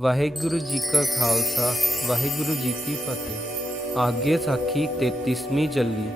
ਵਾਹਿਗੁਰੂ ਜੀ ਕਾ ਖਾਲਸਾ, ਵਾਹਿਗੁਰੂ ਜੀ ਕੀ ਫਤਿਹ। ਆਗੇ ਸਾਖੀ 33ਵੀਂ ਚੱਲੀ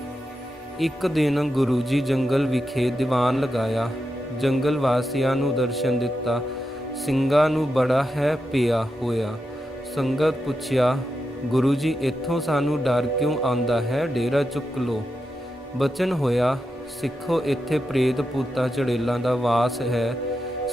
ਇੱਕ ਦਿਨ ਗੁਰੂ ਜੀ ਜੰਗਲ ਵਿਖੇ ਦੀਵਾਨ ਲਗਾਇਆ। ਜੰਗਲ ਵਾਸੀਆਂ ਨੂੰ ਦਰਸ਼ਨ ਦਿੱਤਾ। ਸਿੰਘਾਂ ਨੂੰ ਬੜਾ ਹੈ ਪਿਆ ਹੋਇਆ। ਸੰਗਤ ਪੁੱਛਿਆ, ਗੁਰੂ ਜੀ, ਇੱਥੋਂ ਸਾਨੂੰ ਡਰ ਕਿਉਂ ਆਉਂਦਾ ਹੈ? ਡੇਰਾ ਚੁੱਕ ਲੋ ਬਚਨ ਹੋਇਆ, ਸਿੱਖੋ, ਇੱਥੇ ਪ੍ਰੇਤ ਪੂਤਾ ਚੜੇਲਾਂ ਦਾ ਵਾਸ ਹੈ।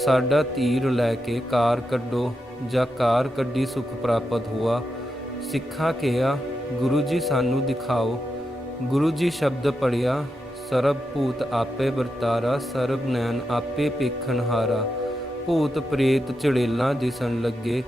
ਸਾਡਾ ਤੀਰ ਲੈ ਕੇ ਕਾਰ ਕੱਢੋ। ਜਾਂ ਕਾਰ ਕੱਢੀ ਸੁਖ ਪ੍ਰਾਪਤ ਹੁਆ, ਸਿੱਖਾ ਕਿਹਾ, ਗੁਰੂ ਜੀ ਸਾਨੂੰ ਦਿਖਾਓ। ਗੁਰੂ ਜੀ ਸ਼ਬਦ ਪੜਿਆ ਸਰਬ ਭੂਤ ਆਪੇ ਵਰਤਾਰਾ, ਸਰਬ ਨੈਣ ਆਪੇ ਪੇਖਣ ਹਾਰਾ। ਭੂਤ ਪ੍ਰੇਤ ਝੜੇਲਾਂ ਦਿਸਣ ਲੱਗੇ,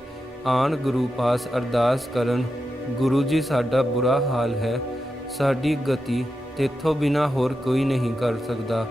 ਆਣ ਗੁਰੂ ਪਾਸ ਅਰਦਾਸ ਕਰਨ, ਗੁਰੂ ਜੀ, ਸਾਡਾ ਬੁਰਾ ਹਾਲ ਹੈ, ਸਾਡੀ ਗਤੀ ਤੇਥੋਂ ਬਿਨਾ ਹੋਰ ਕੋਈ ਨਹੀਂ ਕਰ ਸਕਦਾ।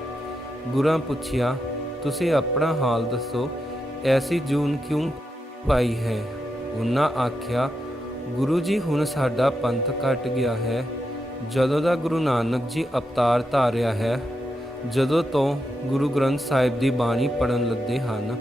ਗੁਰਾਂ ਪੁੱਛਿਆ, ਤੁਸੀਂ ਆਪਣਾ ਹਾਲ ਦੱਸੋ, ਐਸੀ ਜੂਨ ਕਿਉਂ ਪਾਈ ਹੈ। ਉਹਨਾਂ ਆਖਿਆ, ਗੁਰੂ ਜੀ, ਹੁਣ ਸਾਡਾ ਪੰਥ ਕੱਟ ਗਿਆ ਹੈ। ਜਦੋਂ ਦਾ ਗੁਰੂ ਨਾਨਕ ਜੀ ਅਵਤਾਰ ਧਾਰਿਆ ਹੈ, ਜਦੋਂ ਤੋਂ ਗੁਰੂ ਗ੍ਰੰਥ ਸਾਹਿਬ ਦੀ ਬਾਣੀ ਪੜਨ ਲੱਗੇ ਹਨ,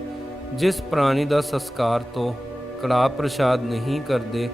ਜਿਸ ਪ੍ਰਾਣੀ ਦਾ ਸੰਸਕਾਰ ਤੋਂ ਕੜਾ ਪ੍ਰਸ਼ਾਦ ਨਹੀਂ ਕਰਦੇ,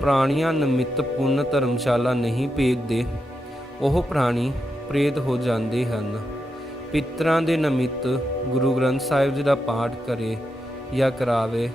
ਪ੍ਰਾਣੀਆਂ ਨਿਮਿਤ ਪੁੰਨ ਧਰਮਸ਼ਾਲਾ ਨਹੀਂ ਭੇਜਦੇ, ਉਹ ਪ੍ਰਾਣੀ ਪ੍ਰੇਤ ਹੋ ਜਾਂਦੇ ਹਨ। ਪਿਤਰਾਂ ਦੇ ਨਿਮਿਤ ਗੁਰੂ ਗ੍ਰੰਥ ਸਾਹਿਬ ਜੀ ਦਾ ਪਾਠ ਕਰੇ ਜਾਂ ਕਰਾਵੇ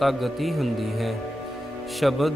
ਤਾਂ ਗਤੀ ਹੁੰਦੀ ਹੈ। ਸ਼ਬਦ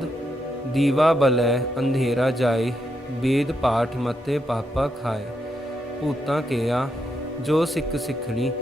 ਦੀਵਾ ਬਲੈ ਅੰਧੇਰਾ ਜਾਏ, ਵੇਦ ਪਾਠ ਮਤੇ ਪਾਪਾ ਖਾਏ। ਭੂਤਾਂ ਕਿਹਾ ਜੋ ਸਿੱਖ ਸਿੱਖਣੀ,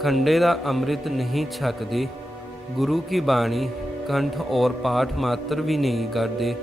ਖੰਡੇ ਦਾ ਅੰਮ੍ਰਿਤ ਨਹੀਂ ਛਕਦੇ। ਗੁਰੂ ਕੀ ਬਾਣੀ, ਕੰਠ ਔਰ ਪਾਠ ਮਾਤਰ ਵੀ ਨਹੀਂ ਕਰਦੇ,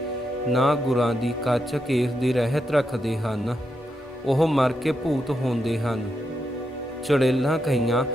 ਨਾ ਗੁਰਾਂ ਦੀ ਕੱਚ ਕੇਸ ਦੀ ਰਹਿਤ ਰੱਖਦੇ ਹਨ। ਉਹ ਮਰ ਕੇ ਭੂਤ ਹੁੰਦੇ ਹਨ। ਚੜੇਲਾਂ ਕਈਆਂ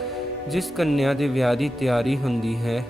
ਜਿਸ ਕੰਨਿਆ ਦੇ ਵਿਆਹ ਦੀ ਤਿਆਰੀ ਹੁੰਦੀ ਹੈ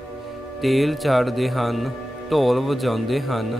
ਤੇਲ ਚਾੜਦੇ ਹਨ, ਢੋਲ ਵਜਾਉਂਦੇ ਹਨ,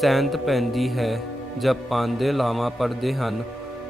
ਸੈਂਤ ਪੈਂਦੀ ਹੈ ਜਪਾਂ ਦੇ ਲਾਵਾਂ ਪੜਦੇ ਹਨ।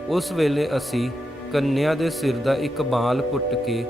ਉਸ ਵੇਲੇ ਅਸੀਂ ਕੰਨਿਆ ਦੇ ਸਿਰ ਦਾ ਇੱਕ ਬਾਲ ਪੁੱਟ ਕੇ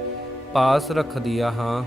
ਪਾਸ ਰੱਖ ਦਿਆ ਹਾਂ,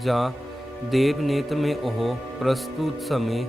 ਜਾਂ ਦੇਵਨੀਤ ਮੇ ਉਹ ਪ੍ਰਸਤੁਤ ਸਮੇਂ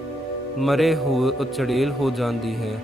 ਮਰੇ ਹੋਏ ਉਚੜੇਲ ਹੋ ਜਾਂਦੀ ਹੈ।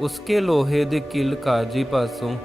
ਉਸਕੇ ਲੋਹੇ ਦੇ ਕਿਲ ਕਾਜੀ ਪਾਸੋਂ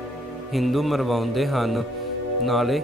ਹਿੰਦੂ ਮਰਵਾਉਂਦੇ ਹਨ, ਨਾਲੇ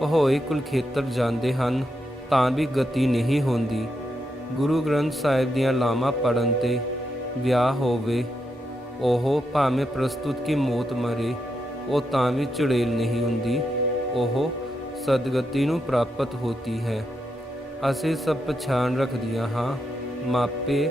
ਪਹੋਏ ਕੁਲਖੇਤਰ ਜਾਂਦੇ ਹਨ। ਤਾਂ ਵੀ ਗਤੀ ਨਹੀਂ ਹੁੰਦੀ। ਗੁਰੂ ਗ੍ਰੰਥ ਸਾਹਿਬ ਦੀਆਂ ਲਾਵਾਂ ਪੜਨ ਤੇ ਵਿਆਹ ਹੋਵੇ, ਉਹ ਭਾਵੇਂ ਪ੍ਰਸਤੁਤ ਕੀ ਮੌਤ ਮਰੇ, ਉਹ ਤਾਂ ਵੀ ਚੁੜੇਲ ਨਹੀਂ ਹੁੰਦੀ। ਉਹ ਸਦਗਤੀ ਨੂੰ ਪ੍ਰਾਪਤ ਹੋਤੀ ਹੈ। ਅਸੀਂ ਸਭ ਪਛਾਣ ਰੱਖਦੀਆਂ ਹਾਂ, ਮਾਪੇ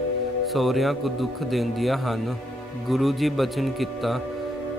ਸੋਹਰਿਆਂ ਕੋ ਦੁੱਖ ਦਿੰਦੀਆਂ ਹਨ। ਗੁਰੂ ਜੀ ਬਚਨ ਕੀਤਾ,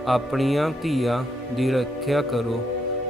ਆਪਣੀਆਂ ਧੀਆਂ ਦੀ ਰੱਖਿਆ ਕਰੋ।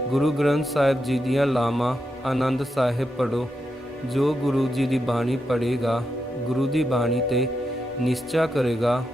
ਗੁਰੂ ਗ੍ਰੰਥ ਸਾਹਿਬ ਜੀ ਦੀਆਂ ਲਾਵਾਂ ਆਨੰਦ ਸਾਹਿਬ ਪੜੋ ਜੋ ਗੁਰੂ ਜੀ ਦੀ ਬਾਣੀ ਪੜੇਗਾ ਗੁਰੂ ਦੀ ਬਾਣੀ ਤੇ ਨਿਸ਼ਚਾ ਕਰੇਗਾ,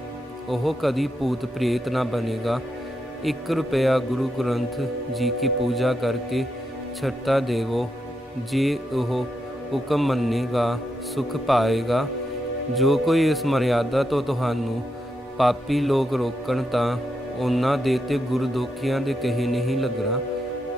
ਉਹ ਕਦੀ ਭੂਤ ਪ੍ਰੇਤ ਨਾ ਬਣੇਗਾ। 1 ਰੁਪਿਆ ਗੁਰੂ ਗ੍ਰੰਥ ਜੀ ਕੀ ਪੂਜਾ ਕਰਕੇ ਛੱਟਾ ਦੇਵੋ। ਜੇ ਉਹ ਹੁਕਮ ਮੰਨੇਗਾ, ਸੁਖ ਪਾਏਗਾ। ਜੋ ਕੋਈ ਇਸ ਮਰਿਆਦਾ ਤੋਂ ਤੁਹਾਨੂੰ ਪਾਪੀ ਲੋਕ ਰੋਕਣ ਤਾਂ ਉਹਨਾਂ ਦੇ ਤੇ ਗੁਰਦੋਖੀਆਂ ਦੇ ਕਹੇ ਨਹੀਂ ਲੱਗਣਾ।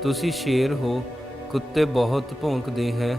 ਤੁਸੀਂ ਸ਼ੇਰ ਹੋ ਕੁੱਤੇ ਬਹੁਤ ਭੌਂਕਦੇ ਹੈ,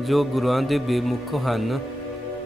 ਜੋ ਗੁਰੂਆਂ ਦੇ ਬੇਮੁਖ ਹਨ।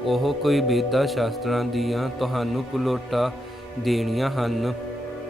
ਉਹ ਕੋਈ ਵੇਦਾਂ ਸ਼ਾਸਤਰਾਂ ਦੀਆਂ ਤੁਹਾਨੂੰ ਪੁਲੋਟਾ ਦੇਣੀਆਂ ਹਨ।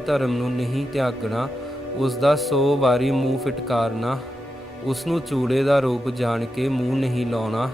ਧਰਮ ਨੂੰ ਨਹੀਂ ਤਿਆਗਣਾ ਉਸ ਦਾ 100 ਵਾਰੀ ਮੂੰਹ ਫਟਕਾਰਨਾ ਉਸ ਨੂੰ ਚੂੜੇ ਦਾ ਰੂਪ ਜਾਣ ਕੇ ਮੂੰਹ ਨਹੀਂ ਲਾਉਣਾ,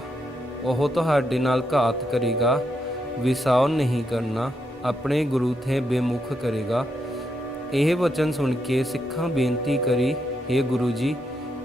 ਉਹ ਤੁਹਾਡੇ ਨਾਲ ਘਾਤ ਕਰੇਗਾ, ਵਿਸਾਉ ਨਹੀਂ ਕਰਨਾ, ਆਪਣੇ ਗੁਰੂ ਤੇ ਬੇਮੁਖ ਕਰੇਗਾ। ਇਹ ਵਚਨ ਸੁਣ ਕੇ ਸਿੱਖਾਂ ਬੇਨਤੀ ਕਰੀ हे ਗੁਰੂ ਜੀ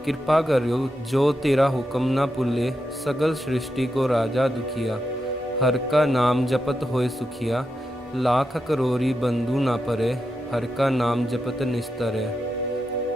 ਕਿਰਪਾ ਕਰਿਓ, ਜੋ ਤੇਰਾ ਹੁਕਮ ਨਾ ਭੁੱਲੇ, ਸਗਲ ਸ੍ਰਿਸ਼ਟੀ ਕੋ ਰਾਜਾ ਦੁਖੀਆ। ਹਰ ਕਾ ਨਾਮ ਜਪਤ ਹੋਏ ਸੁਖੀਆ, ਲੱਖ ਕਰੋੜੀ ਬੰਦੂ ਨਾ ਪਰੇ, ਹਰ ਕਾ ਨਾਮ ਜਪਤ ਨਿਸਤਰੇ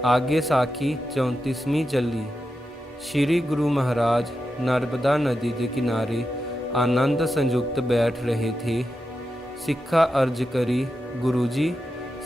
ਆਗੇ ਸਾਖੀ 34ਵੀਂ ਚੱਲੀ। ਸ਼੍ਰੀ ਗੁਰੂ ਮਹਾਰਾਜ ਨਰਮਦਾ ਨਦੀ ਦੇ ਕਿਨਾਰੇ ਆਨੰਦ ਸੰਯੁਕਤ ਬੈਠ ਰਹੇ ਥੇ। ਸਿੱਖਾ ਅਰਜ ਕਰੀ, ਗੁਰੂ ਜੀ,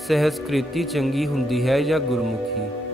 ਸਹਿਸਕ੍ਰਿਤੀ ਚੰਗੀ ਹੁੰਦੀ ਹੈ ਜਾਂ ਗੁਰਮੁਖੀ?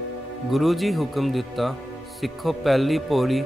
ਗੁਰੂ ਜੀ ਹੁਕਮ ਦਿੱਤਾ ਸਿੱਖੋ ਪਹਿਲੀ ਪੌੜੀ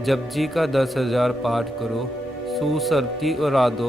ਜਪਜੀ का दस हजार पाठ करो सुसरती उरादो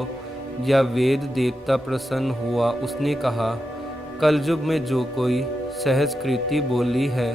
या वेद देवता प्रसन्न हुआ उसने कहा कलयुग में जो कोई सहस्कृति बोली है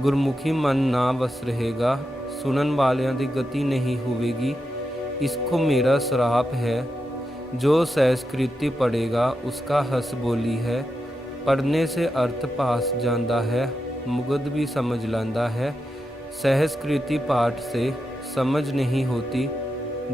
ਗੁਰਮੁਖੀ ਮਨ ਨਾ ਵਸ ਰਹੇਗਾ ਸੁਣਨ ਵਾਲਿਆਂ ਦੀ ਗਤੀ ਨਹੀਂ ਹੋਵੇਗੀ ਇਸਕੋ ਮੇਰਾ ਸਰਾਪ ਹੈ जो संस्कृति पढ़ेगा उसका हंस बोली है पढ़ने से अर्थ पास जाता है मुगद भी समझ लाता है सहस्कृति पाठ से समझ नहीं होती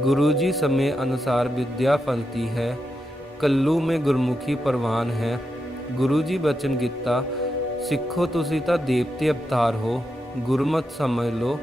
गुरु जी समय अनुसार विद्या फलती है ਕੱਲੂ ਮੇ ਗੁਰਮੁਖੀ ਪ੍ਰਵਾਨ ਹੈ ਗੁਰੂ ਜੀ ਬਚਨ ਕੀਤਾ ਸਿੱਖੋ ਤੁਸੀਂ ਤਾਂ ਦੇਵਤੇ ਅਵਤਾਰ ਹੋ ਗੁਰਮਤ ਸਮਝ ਲਓ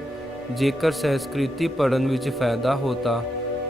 ਜੇਕਰ ਸੰਸਕ੍ਰਿਤੀ ਪੜਨ ਵਿੱਚ ਫਾਇਦਾ ਹੋਤਾ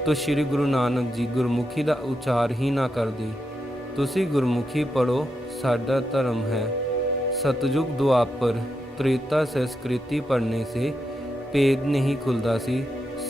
ਤਾਂ ਸ੍ਰੀ ਗੁਰੂ ਨਾਨਕ ਜੀ ਗੁਰਮੁਖੀ ਦਾ ਉਚਾਰ ਹੀ ਨਾ ਕਰਦੇ ਤੁਸੀਂ ਗੁਰਮੁਖੀ ਪੜੋ ਸਾਡਾ ਧਰਮ ਹੈ ਸਤਜੁਗ ਦੁਆਪਰ ਤ੍ਰੇਤਾ ਸੰਸਕ੍ਰਿਤੀ ਪੜ੍ਹਨੇ ਸੇ ਭੇਦ ਨਹੀਂ ਖੁੱਲਦਾ ਸੀ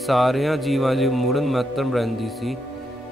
ਸਾਰਿਆਂ ਜੀਵਾਂ ਦੀ ਮੁੜਨ ਮਤਮ ਰਹਿੰਦੀ ਸੀ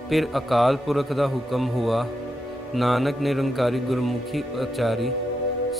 ਫਿਰ ਅਕਾਲ ਪੁਰਖ ਦਾ ਹੁਕਮ ਹੁਆ ਨਾਨਕ ਨਿਰੰਕਾਰੀ ਗੁਰਮੁਖੀ ਉਚਾਰੀ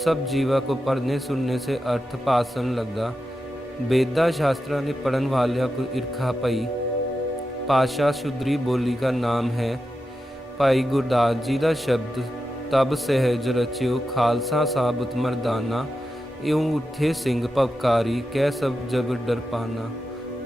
ਸਭ ਜੀਵਾ ਕੋ ਪੜ੍ਹਨੇ ਸੁਣਨੇ ਸੇ ਅਰਥ ਭਾਸਨ ਲੱਗਾ वेदा शास्त्रा ने पढ़न वालिया को ईर्खा पई पाशा शुद्री बोली का नाम है ਭਾਈ ਗੁਰਦਾਸ ਜੀ ਦਾ ਸ਼ਬਦ ਤਬ ਸਹਿਜ ਰਚਿਓ ਖਾਲਸਾ ਸਾਬਤ ਮਰਦਾਨਾ, ਇਉਂ ਉੱਠੇ ਸਿੰਘ ਭਵਕਾਰੀ, ਕਹਿ ਸਭ ਜਗ ਡਰਪਾਨਾ।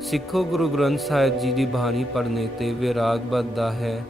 ਸਿੱਖੋ ਗੁਰੂ ਗ੍ਰੰਥ ਸਾਹਿਬ ਜੀ ਦੀ ਬਾਣੀ ਪੜ੍ਹਨੇ ਤੇ ਵਿਰਾਗ ਵੱਧਦਾ ਹੈ।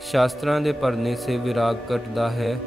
ਸ਼ਾਸਤਰਾਂ ਦੇ ਪੜ੍ਹਨੇ ਸੇ ਵਿਰਾਗ ਘਟਦਾ ਹੈ।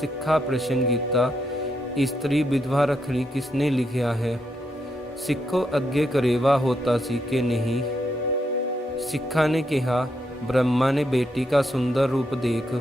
ਸਿੱਖਾ ਪ੍ਰਸ਼ਨ ਕੀਤਾ, ਇਸਤਰੀ ਵਿਧਵਾ ਰੱਖਣੀ ਕਿਸਨੇ ਲਿਖਿਆ ਹੈ? ਸਿੱਖੋ ਅੱਗੇ ਕਰੇਵਾ ਹੋਤਾ ਸੀ ਕਿ ਨਹੀਂ? ਸਿੱਖਾਂ ਨੇ ਕਿਹਾ, ਬ੍ਰਹਮਾ ਨੇ ਬੇਟੀ ਦਾ ਸੁੰਦਰ ਰੂਪ ਦੇਖ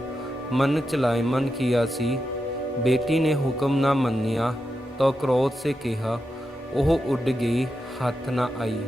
ਮਨ ਚਲਾਏ ਮਨ ਕੀਆ ਸੀ। ਬੇਟੀ ਨੇ ਹੁਕਮ ਨਾ ਮੰਨਿਆ, ਤਾਂ ਕ੍ਰੋਧ ਸੇ ਕਿਹਾ, ਉਹ ਉੱਡ ਗਈ, ਹੱਥ ਨਾ ਆਈ।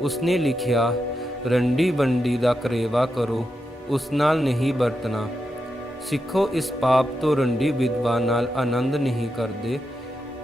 ਉਸਨੇ ਲਿਖਿਆ, ਰੰਡੀ ਬੰਡੀ ਦਾ ਕਰੇਵਾ ਕਰੋ, ਉਸ ਨਾਲ ਨਹੀਂ ਵਰਤਣਾ। ਸਿੱਖੋ ਇਸ ਪਾਪ ਤੋਂ ਰੰਡੀ ਵਿਦਵਾ ਨਾਲ ਆਨੰਦ ਨਹੀਂ ਕਰਦੇ,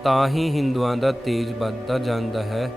ਤਾਂ ਹੀ ਹਿੰਦੂਆਂ ਦਾ ਤੇਜ ਵੱਧਦਾ ਜਾਂਦਾ ਹੈ।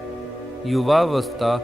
ਯੁਵਾ ਅਵਸਥਾ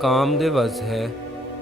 ਕਾਮ ਦੇ ਵਸ ਹੈ,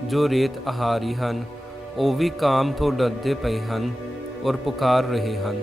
ਜੋ ਰੇਤ ਆਹਾਰੀ ਹਨ। ਉਹ ਵੀ ਕਾਮ ਤੋਂ ਡਰਦੇ ਪਏ ਹਨ ਔਰ ਪੁਕਾਰ ਰਹੇ ਹਨ।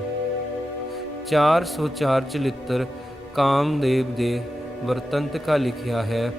404 ਚਲਿੱਤਰ ਕਾਮਦੇਵ ਦੇ ਵਰਤੰਤ ਕਾ ਲਿਖਿਆ ਹੈ,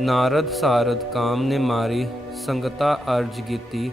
ਨਾਰਦ ਸਾਰਦ ਕਾਮ ਨੇ ਮਾਰੀ ਸੰਗਤਾ ਅਰਜ ਕੀਤੀ,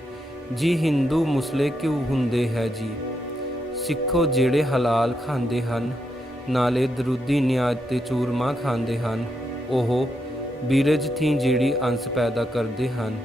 ਜੀ ਹਿੰਦੂ ਮੁਸਲੇ ਕਿਉਂ ਹੁੰਦੇ ਹੈ ਜੀ? ਸਿੱਖੋ ਜਿਹੜੇ ਹਲਾਲ ਖਾਂਦੇ ਹਨ, ਨਾਲੇ ਦਰੂਦੀ ਨਿਆਜ ਤੇ ਚੂਰਮਾ ਖਾਂਦੇ ਹਨ, ਉਹ ਬੀਰਜ ਥੀ ਜਿਹੜੀ ਅੰਸ ਪੈਦਾ ਕਰਦੇ ਹਨ।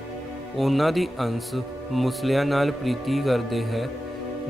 ਉਹਨਾਂ ਦੀ ਅੰਸ ਮੁਸਲਿਆਂ ਨਾਲ ਪ੍ਰੀਤੀ ਕਰਦੇ ਹੈ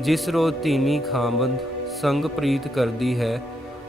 ਜਿਸ ਰੋਜ਼ ਤੀਵੀਂ ਖਾਵੰਦ ਸੰਗ ਪ੍ਰੀਤ ਕਰਦੀ ਹੈ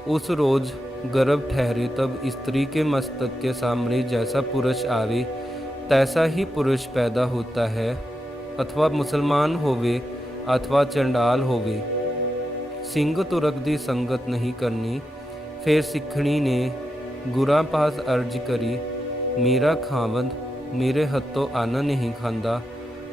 उस रोज गर्भ ठहरे तब स्त्री के मस्तक के सामने जैसा पुरुष आवे तैसा ही पुरुष पैदा होता है अथवा मुसलमान होवे अथवा चंडाल होवे ਸਿੰਘ ਤੁਰਕ ਦੀ ਸੰਗਤ ਨਹੀਂ ਕਰਨੀ ਫਿਰ ਸਿੱਖਣੀ ਨੇ ਗੁਰਾਂ ਪਾਸ ਅਰਜ ਕਰੀ ਮੇਰਾ ਖਾਵੰਦ ਮੇਰੇ ਹੱਥੋਂ ਅੰਨ ਨਹੀਂ ਖਾਂਦਾ।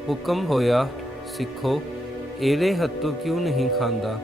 ਹੁਕਮ ਹੋਇਆ, ਸਿੱਖੋ, ਇਹਦੇ ਹੱਥੋਂ ਕਿਉਂ ਨਹੀਂ ਖਾਂਦਾ?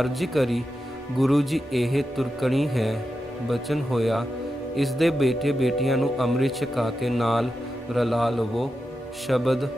ਅਰਜ ਕਰੀ, ਗੁਰੂ ਜੀ, ਇਹ ਤੁਰਕਣੀ ਹੈ। ਬਚਨ ਹੋਇਆ ਇਸ ਦੇ ਬੇਟੇ ਬੇਟੀਆਂ ਨੂੰ ਅੰਮ੍ਰਿਤ ਛਕਾ ਕੇ ਨਾਲ ਰਲਾ ਲਵੋ। ਸ਼ਬਦ,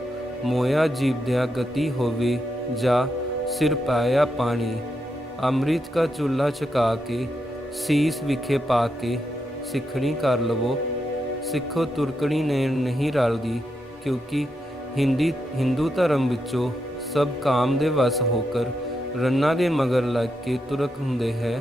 ਮੋਇਆ ਜੀਵਦਿਆ ਗਤੀ ਹੋਵੇ ਜਾਂ ਸਿਰ ਪਾਇਆ ਪਾਣੀ, ਅੰਮ੍ਰਿਤ ਕਾ ਚੁੱਲਾ ਛਕਾ ਕੇ, ਸੀਸ ਵਿਖੇ ਪਾ ਕੇ ਸਿੱਖਣੀ ਕਰ ਲਵੋ। ਸਿੱਖੋ ਤੁਰਕਣੀ ਨੇ ਨਹੀਂ ਰਲਦੀ, ਕਿਉਂਕਿ ਹਿੰਦੀ, ਹਿੰਦੂ ਧਰਮ ਵਿੱਚੋਂ ਸਭ ਕਾਮ ਦੇ ਵਸ ਹੋਕਰ ਰੰਨਾ ਦੇ ਮਗਰ ਲੱਗ ਕੇ ਤੁਰਕ ਹੁੰਦੇ ਹੈ।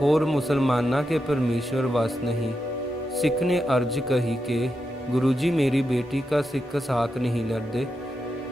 ਹੋਰ ਮੁਸਲਮਾਨਾਂ ਕੇ ਪਰਮੇਸ਼ਵਰ ਵਸ ਨਹੀਂ। ਸਿੱਖ ਨੇ ਅਰਜ ਕਹੀ ਕਿ, ਗੁਰੂ ਜੀ, ਮੇਰੀ ਬੇਟੀ ਕਾ ਸਿੱਖ ਸਾਕ ਨਹੀਂ ਲੜਦੇ।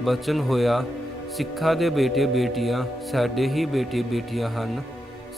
ਬਚਨ ਹੋਇਆ, ਸਿੱਖਾਂ ਦੇ ਬੇਟੇ ਬੇਟੀਆਂ ਸਾਡੇ ਹੀ ਬੇਟੇ ਬੇਟੀਆਂ ਹਨ।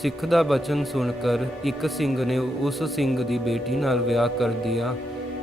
ਸਿੱਖ ਦਾ ਬਚਨ ਸੁਣ ਕਰ ਇੱਕ ਸਿੰਘ ਨੇ ਉਸ ਸਿੰਘ ਦੀ ਬੇਟੀ ਨਾਲ ਵਿਆਹ ਕਰ ਦਿਆ।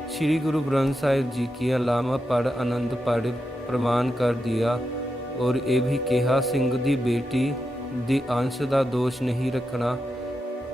ਸ੍ਰੀ ਗੁਰੂ ਗ੍ਰੰਥ ਸਾਹਿਬ ਜੀ ਕੀ ਅਲਾਮਾ ਪੜ ਆਨੰਦ ਪੜ ਪ੍ਰਮਾਨ ਕਰ ਦਿਆ, ਔਰ ਇਹ ਵੀ ਕਿਹਾ, ਸਿੰਘ ਦੀ ਬੇਟੀ ਦੀ ਅੰਸ਼ ਦਾ ਦੋਸ਼ ਨਹੀਂ ਰੱਖਣਾ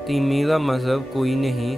ਤੀਮੀ ਦਾ ਮਜ਼ਹਬ ਕੋਈ ਨਹੀਂ,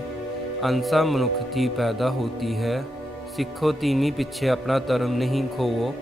ਅੰਸਾ ਮਨੁੱਖਤੀ ਪੈਦਾ ਹੋਤੀ ਹੈ। ਸਿੱਖੋ ਤੀਮੀ ਪਿੱਛੇ ਆਪਣਾ ਧਰਮ ਨਹੀਂ ਖੋਵੋ।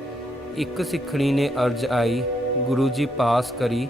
ਇੱਕ ਸਿੱਖਣੀ ਨੇ ਅਰਜ ਆਈ, ਗੁਰੂ ਜੀ ਪਾਸ ਕਰੀ,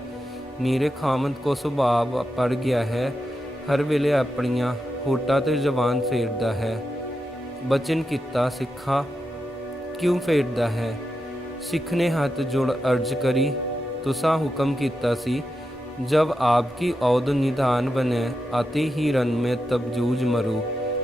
ਮੇਰੇ ਖਾਮਦ ਕੋ ਸੁਭਾਵ ਪੜ ਗਿਆ ਹੈ, ਹਰ ਵੇਲੇ ਆਪਣੀਆਂ ਹੋਟਾਂ ਤੇ ਜ਼ਬਾਨ ਫੇਰਦਾ ਹੈ। ਬਚਨ ਕੀਤਾ ਸਿੱਖਾ ਕਿਉਂ ਫੇਰਦਾ ਹੈ ਸਿੱਖ ਨੇ ਹੱਥ ਜੋੜ ਅਰਜ ਕਰੀ ਤੁਸਾਂ ਹੁਕਮ ਕੀਤਾ ਸੀ जब आपकी औद निधान बने आते ही रन में तब जूझ मरू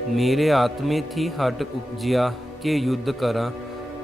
मेरे आत्मे थी हट उपजिया के युद्ध करा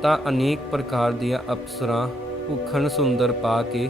ਤਾਂ ਅਨੇਕ ਪ੍ਰਕਾਰ ਦੀਆਂ ਅਪਸਰਾਂ ਭੁੱਖਣ ਸੁੰਦਰ ਪਾ ਕੇ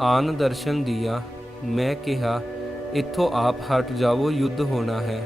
ਆਨ ਦਰਸ਼ਨ ਦਿਆ ਮੈਂ ਕਿਹਾ ਇੱਥੋਂ ਆਪ ਹਟ ਜਾਵੋ ਯੁੱਧ ਹੋਣਾ ਹੈ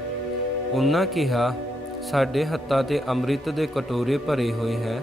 ਉਹਨਾਂ ਕਿਹਾ ਸਾਡੇ ਹੱਥਾਂ ਤੇ ਅੰਮ੍ਰਿਤ ਦੇ ਕਟੋਰੇ ਭਰੇ ਹੋਏ ਹੈ।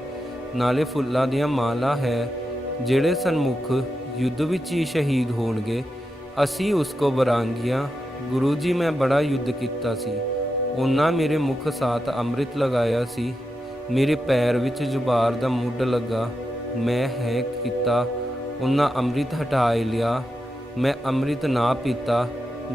ਨਾਲੇ ਫੁੱਲਾਂ ਦੀਆਂ ਮਾਲਾ ਹੈ, ਜਿਹੜੇ ਸਨਮੁਖ ਯੁੱਧ ਵਿੱਚ ਹੀ ਸ਼ਹੀਦ ਹੋਣਗੇ। ਅਸੀਂ ਉਸ ਕੋ ਬਰਾਂਗੀਆਂ ਗੁਰੂ ਜੀ, ਮੈਂ ਬੜਾ ਯੁੱਧ ਕੀਤਾ ਸੀ। ਉਹਨਾਂ ਮੇਰੇ ਮੁਖ ਸਾਥ ਅੰਮ੍ਰਿਤ ਲਗਾਇਆ ਸੀ। ਮੇਰੇ ਪੈਰ ਵਿੱਚ ਜੁਬਾਰ ਦਾ ਮੁੱਢ ਲੱਗਾ। ਮੈਂ ਹੈ ਕੀਤਾ। ਉਹਨਾਂ ਅੰਮ੍ਰਿਤ ਹਟਾਏ ਲਿਆ। ਮੈਂ ਅੰਮ੍ਰਿਤ ਨਾ ਪੀਤਾ।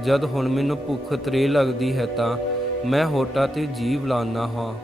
ਜਦ ਹੁਣ ਮੈਨੂੰ ਭੁੱਖ ਤਰੇ ਲੱਗਦੀ ਹੈ ਤਾਂ ਮੈਂ ਹੋਟਾਂ ਤੇ ਜੀਵ ਲਾਨਾ ਹਾਂ।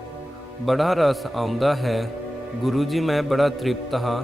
ਬੜਾ ਰਸ ਆਉਂਦਾ ਹੈ। ਗੁਰੂ ਜੀ, ਮੈਂ ਬੜਾ ਤ੍ਰਿਪਤ ਹਾਂ।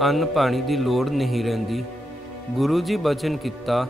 ਅੰਨ ਪਾਣੀ ਦੀ ਲੋੜ ਨਹੀਂ ਰਹਿੰਦੀ। ਗੁਰੂ ਜੀ ਬਚਨ ਕੀਤਾ,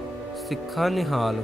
ਸਿੱਖਾ ਨਿਹਾਲ।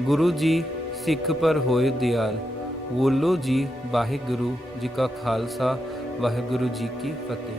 ਗੁਰੂ ਜੀ, ਸਿੱਖ ਪਰ ਹੋਏ ਦਿਆਲ। ਬੋਲੋ ਜੀ, ਵਾਹਿਗੁਰੂ ਜੀ ਕਾ ਖਾਲਸਾ, ਵਾਹਿਗੁਰੂ ਜੀ ਕੀ ਫਤਿਹ।